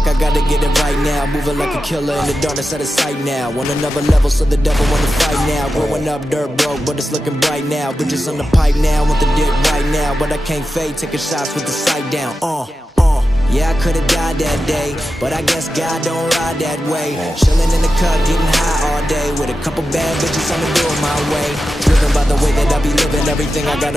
gotta get it right now. Moving like a killer in the darkness out of sight now. On another level, so the devil wanna fight now. Growing up dirt broke, but it's looking bright now. Bridges on the pipe now, want the dick right now. But I can't fade, taking shots with the sight down. Uh. Uh, yeah, I could've died that day, but I guess God don't ride that way. Chillin' in the cut, getting high all day with a couple bad bitches, I'ma do it my way. Driven by the way that I be living, everything I got,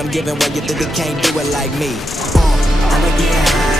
I'm giving. Why you think they can't do it like me? Uh, I'ma get high.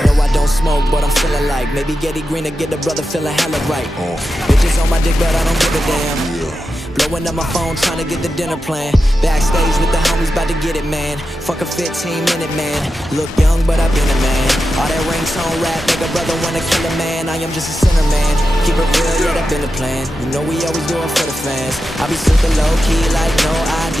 But I'm feeling like maybe Getty Green to get the brother feeling hella right. Uh, Bitches on my dick, but I don't give a damn. yeah. Blowing up my phone, trying to get the dinner plan. Backstage with the homies, about to get it, man. Fuck a 15 minute man. Look young, but I've been a man. All that ringtone rap, make a brother wanna kill a man. I am just a sinner, man. Keep it real, yeah, that been the plan. You know we always do it for the fans. I be super low key, like no ID.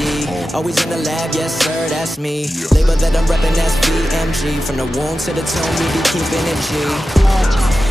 Always in the lab, yes sir, that's me. Label that I'm reppin', that's VMG. From the womb to the tomb, we be keeping it G.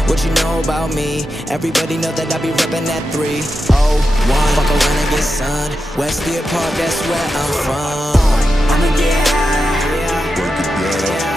What you know about me? Everybody know that I be reppin' that 301. Fuck around and get sun. Westview Park, that's where I'm from. I'ma get high. Break it down,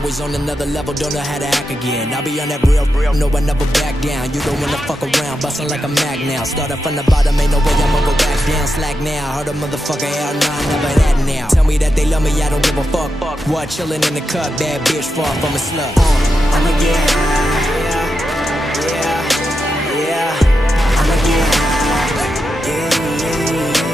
Always on another level, don't know how to act again. I'll be on that real, real. No, I never back down. You don't wanna fuck around, bustin' like a mag now. Start up from the bottom, ain't no way I'ma go back down. Slack now, heard a motherfucker out, nah, never that now. Tell me that they love me, I don't give a fuck. What, chillin' in the cut, bad bitch, far from a slut. Uh, I'ma get high.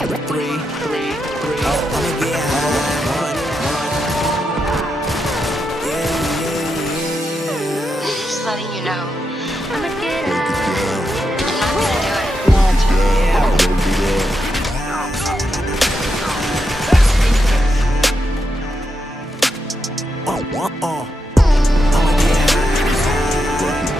Three, three, three. Oh, I'ma get high.